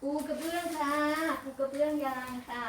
ปูกระเบื้องค่ะปูกระเบื้องยางค่ะ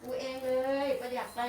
ปูเองเลยประหยัดไป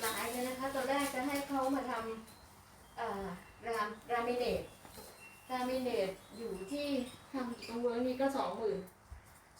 หลายเลยนะคะตอนแรกจะให้เขามาทำรามรามิเนตรามิเนตอยู่ที่ทำตรงเวิร์กนี้ก็สองหมื่น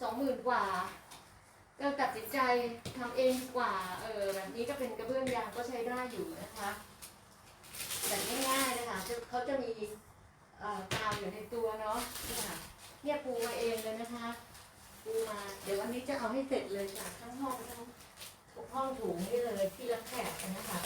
สองหมื่นกว่า ก็ตัดสินใจทำเองกว่าเออแบบนี้ก็เป็นกระเบื้องยางก็ใช้ได้อยู่นะคะแบบง่ายๆนะคะเขาจะมีกาวอยู่ในตัว เนี่ยปูมาเองเลยนะคะปูมา เดี๋ยววันนี้จะเอาให้เสร็จเลยค่ะทั้งห้องทั้งทุกห้องถุงนี่เลยที่รับแขกนะคะ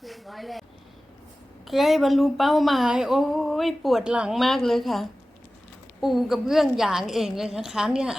เรียบร้อยแล้วใกล้บรรลุเป้าหมาย โอ้ยปวดหลังมากเลยค่ะ ปูกระเบื้องยางเองเลยนะคะเนี่ย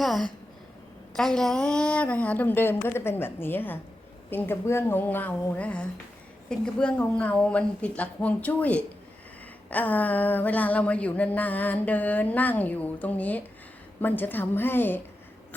ค่ะใกล้แล้วนะคะเดิมๆก็จะเป็นแบบนี้ค่ะ เป็นกระเบื้องเงาๆนะคะ เป็นกระเบื้องเงาๆมันผิดหลักฮวงจุ้ยเอ่อเวลาเรามาอยู่นานๆเดินนั่งอยู่ตรงนี้ มันจะทำให้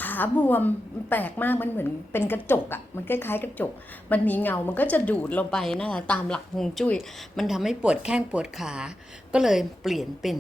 ขาบวมมันแปลกมากมันเหมือนเป็นกระจกอะ่ะมันคล้ายๆกระจก มันมีเงามันก็จะดูดเราไปนะคะตามหลักฮวงจุ้ย มันทำให้ปวดแข้งปวดขา ก็เลยเปลี่ยนเป็น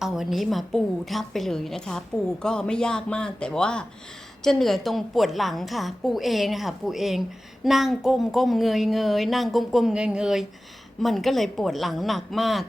เอาอันนี้มาปูทับไปเลยนะคะ ปูก็ไม่ยากมากแต่ว่า จะเหนื่อยตรงปวดหลังค่ะ ปูเองอะค่ะ ปูเอง นั่งก้มก้มเงยเงยนั่งก้มก้มเงยเงยมันก็เลยปวดหลังหนักมาก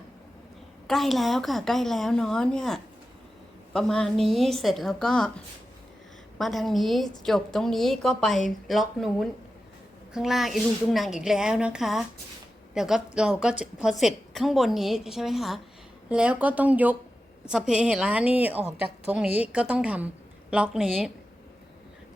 ใกล้แล้วค่ะ ใกล้แล้วเนาะเนี่ย ประมาณนี้เสร็จแล้วก็ มาทางนี้จบตรงนี้ก็ไปล็อกนู้น ข้างล่างอีลูตุงนางอีกแล้วนะคะเดี๋ยวก็เราก็พอเสร็จข้างบนนี้ใช่ไหมคะแล้วก็ต้องยกสเปเหระนี่ออกจากตรงนี้ก็ต้องทำล็อกนี้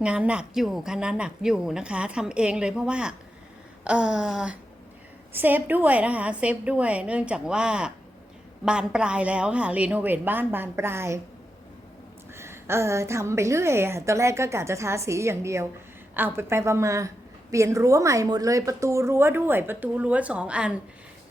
งานหนักอยู่ค่ะงานหนักอยู่นะคะทำเองเลยเพราะว่าเออเซฟด้วยนะคะเซฟด้วยเนื่องจากว่าบานปลายแล้วค่ะรีโนเวทบ้านบานปลายเอ่อทำไปเรื่อยอะตอนแรกก็กะจะทาสีอย่างเดียว เอาไปไปประมาเปลี่ยนรั้วใหม่หมดเลยประตูรั้วด้วย ประตูรั้วสองอัน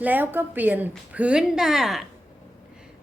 แล้วก็เปลี่ยนพื้นหน้า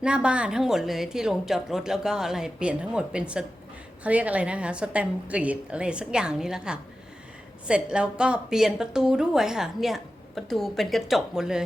หน้าบ้านทั้งหมดเลยที่ลงจอดรถแล้วก็อะไรเปลี่ยนทั้งหมดเป็นส เขาเรียกอะไรนะคะ สแตมกรีดอะไรสักอย่างนี้แหละค่ะ เสร็จแล้วก็เปลี่ยนประตูด้วยค่ะ เนี่ยประตูเป็นกระจกหมดเลย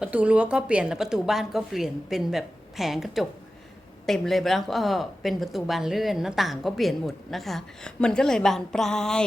ประตูรั้วก็เปลี่ยนแล้วประตูบ้านก็เปลี่ยนเป็นแบบแผงกระจกเต็มเลยแล้วก็เป็นประตูบานเลื่อนหน้าต่างก็เปลี่ยนหมดนะคะ มันก็เลยบานปลาย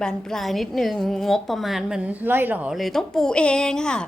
บานปลายนิดนึงงบประมาณมันล่อยหล่อเลยต้องปูเองค่ะ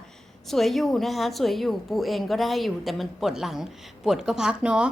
สวยอยู่นะคะ สวยอยู่ปูเองก็ได้อยู่แต่มันปวดหลังปวดก็พักเนาะ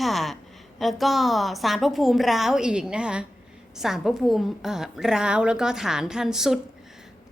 ค่ะ แล้วก็สารพระภูมิร้าวอีกนะคะสารพระภูมิร้าวแล้วก็ฐานท่านสุด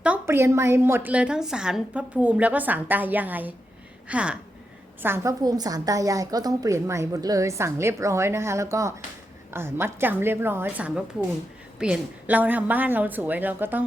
ต้องเปลี่ยนใหม่หมดเลยทั้งสารพระภูมิแล้วก็สารตายายค่ะสารพระภูมิสารตายายก็ต้องเปลี่ยนใหม่หมดเลย สั่งเรียบร้อยนะคะ แล้วก็มัดจำเรียบร้อยสารพระภูมิ เปลี่ยนเราทำบ้านเราสวยเราก็ต้อง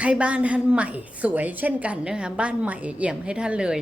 ให้บ้านท่านใหม่สวยเช่นกันนะคะบ้านใหม่เอี่ยมให้ท่านเลย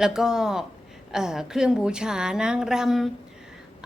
แล้วก็เอ่อเครื่องบูชานางรำ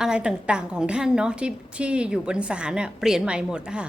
อะไรต่างๆของท่านเนาะที่ที่อยู่บนศาลเน่ะเปลี่ยนใหม่หมดค่ะ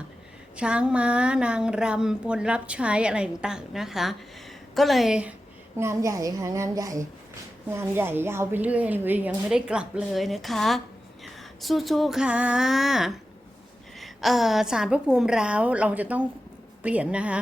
ช้างม้านางรำพลรับใช้อะไรต่างๆนะคะ ก็เลยงานใหญ่ค่ะงานใหญ่ งานใหญ่ยาวไปเรื่อยเลยยังไม่ได้กลับเลยนะคะ สู้ๆค่ะเอ่อสารพระภูมิร้าวเราจะต้องเปลี่ยนนะคะ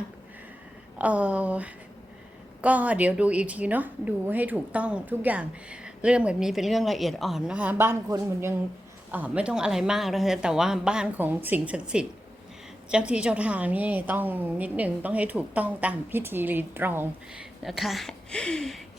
ก็เดี๋ยวดูอีกทีเนาะดูให้ถูกต้องทุกอย่าง เรื่องแบบนี้เป็นเรื่องละเอียดอ่อนนะคะ บ้านคนมันยังไม่ต้องอะไรมากนะคะแต่ว่าบ้านของสิ่งศักดิ์สิทธิ์เจ้าที่เจ้าทางนี่ต้องนิดหนึ่งต้องให้ถูกต้องตามพิธีรีตรองนะคะ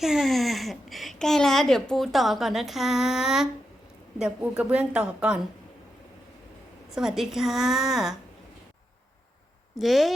ค่ะใกล้แล้ว เดี๋ยวปูต่อก่อนนะคะ เดี๋ยวปูกระเบื้องต่อก่อน สวัสดีค่ะ เย้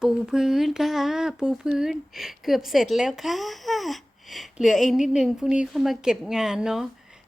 ปูพื้นค่ะ ปูพื้น เกือบเสร็จแล้วค่ะ เหลือเองนิดนึงพรุ่งนี้เข้ามาเก็บงานเนาะ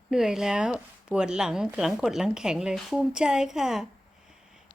เหนื่อยแล้วปวดหลังหลังกดหลังแข็งเลยภูมิใจค่ะ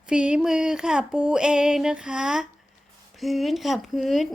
ฝีมือค่ะ ปูเองนะคะ พื้นค่ะพื้น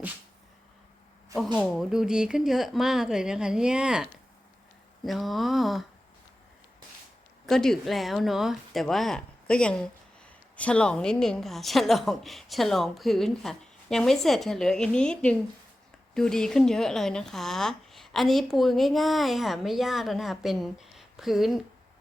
โอ้โห ดูดีขึ้นเยอะมากเลยนะคะ เนี่ยเนาะก็ดึกแล้วเนาะแต่ว่าก็ยังฉลองนิดนึงค่ะ ฉลองฉลองพื้นค่ะ ยังไม่เสร็จเหลืออีกนิดนึง ดูดีขึ้นเยอะเลยนะคะ อันนี้ปูง่ายๆค่ะไม่ยากแล้วนะคะเป็นพื้น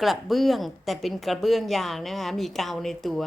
กระเบื้องแต่เป็นกระเบื้องยางนะคะ มีกาวในตัว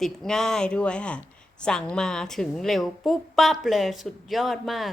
ติดง่ายด้วยค่ะ สั่งมาถึงเร็วปุ๊บปั๊บเลยสุดยอดมาก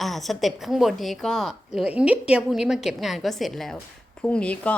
อ่าสเต็ปข้างบนนี้ก็เหลืออีกนิดเดียวพรุ่งนี้มาเก็บงานก็เสร็จแล้วพรุ่งนี้ก็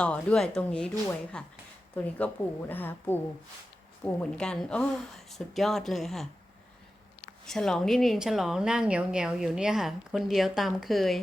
ต่อด้วยตรงนี้ด้วยค่ะตรงนี้ก็ปูนะคะ ปูปูเหมือนกันโอ้สุดยอดเลยค่ะ ฉลองนิดนึงฉลองนั่งแงวแงวอยู่เนี่ยค่ะ คนเดียวตามเคย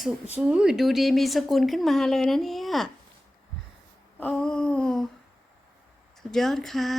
สุสุยดูดีมีสกุลขึ้นมาเลยนะเนี่ย โอ้สุดยอดค่ะ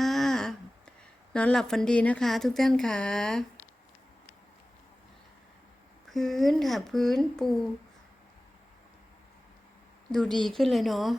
นอนหลับฝันดีนะคะ ทุกท่านค่ะ พื้นค่ะพื้นปู ดูดีขึ้นเลยเนาะ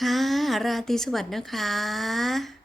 ค่ะ ราตรีสวัสดิ์นะคะ